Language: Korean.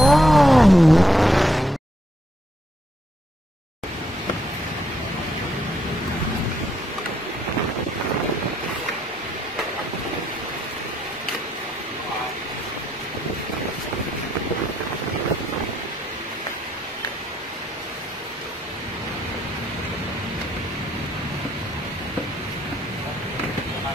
와.